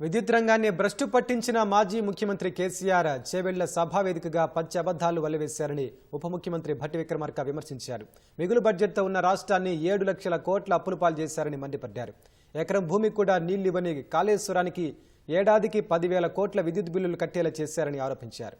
విద్యుత్ రంగాన్ని భ్రష్టు పట్టించిన మాజీ ముఖ్యమంత్రి కేసీఆర్ చేవెళ్ళ సభా వేదికగా పచ్చి వల్లవేశారని ఉప ముఖ్యమంత్రి భట్టి విక్రమార్క విమర్శించారు. మిగులు బడ్జెట్తో ఉన్న రాష్ట్రాన్ని ఏడు లక్షల కోట్ల అప్పులు పాలు చేశారని మండిపడ్డారు. ఎకరం భూమికి కూడా నీళ్ళివ్వని కాళేశ్వరానికి ఏడాదికి పదివేల కోట్ల విద్యుత్ బిల్లులు కట్టేలా చేశారని ఆరోపించారు.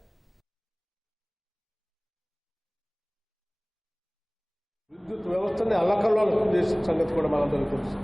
విద్యుత్ వ్యవస్థని అల్లకల్లోలం చేసిన సంగతి కూడా మనందరికీ తెలుసు.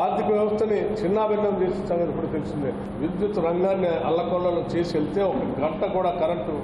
ఆర్థిక వ్యవస్థని చిన్నాభిన్నం చేసిన సంగతి కూడా తెలిసిందే. విద్యుత్ రంగాన్ని అల్లకల్లోలం చేసి వెళ్తే ఒక గంట కూడా కరెంటు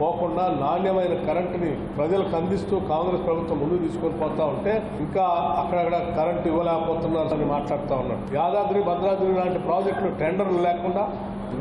పోకుండా నాణ్యమైన కరెంటుని ప్రజలకు అందిస్తూ కాంగ్రెస్ ప్రభుత్వం ముందుకు తీసుకొని పోతా ఉంటే ఇంకా అక్కడక్కడ కరెంటు ఇవ్వలేకపోతున్నారని మాట్లాడుతూ ఉన్నాడు. యాదాద్రి భద్రాద్రి లాంటి ప్రాజెక్టులు టెండర్లు లేకుండా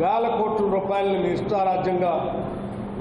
వేల కోట్ల రూపాయలని ఇష్టారాజ్యంగా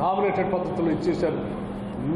నామినేటెడ్ పద్ధతులు ఇచ్చేశారు.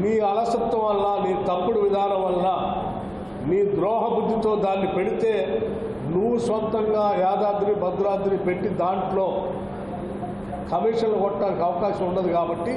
నీ అలసత్వం వల్ల నీ తప్పుడు విధానం వల్ల ద్రోహబుద్ధితో బుద్ధితో దాన్ని పెడితే నువ్వు సొంతంగా యాదాద్రి భద్రాద్రి పెట్టి దాంట్లో కమిషన్లు కొట్టడానికి అవకాశం ఉండదు కాబట్టి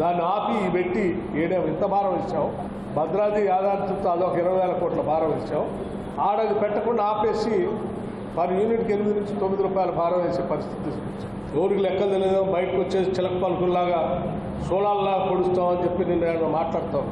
దాన్ని ఆపి పెట్టి ఏడే ఇంత భారం ఇచ్చావు. భద్రాద్రి యాదాద్రితో అదొక ఇరవై వేల కోట్ల భారం ఇచ్చావు. ఆడది పెట్టకుండా ఆపేసి పర్ యూనిట్కి ఎనిమిది నుంచి తొమ్మిది రూపాయల భారం వేసే పరిస్థితి ఎవరికి లెక్క తెలియదు బయటకు వచ్చేసి చిలక పలుకుల్లాగా సోలాల్లాగా పొడుస్తామని చెప్పి నేను మాట్లాడతాను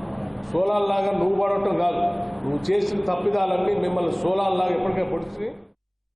సోలాల్లాగా నువ్వు పడటం కాదు. నువ్వు చేసిన తప్పిదాలన్నీ మిమ్మల్ని సోలాల్లాగా ఎప్పటికైనా పొడిచి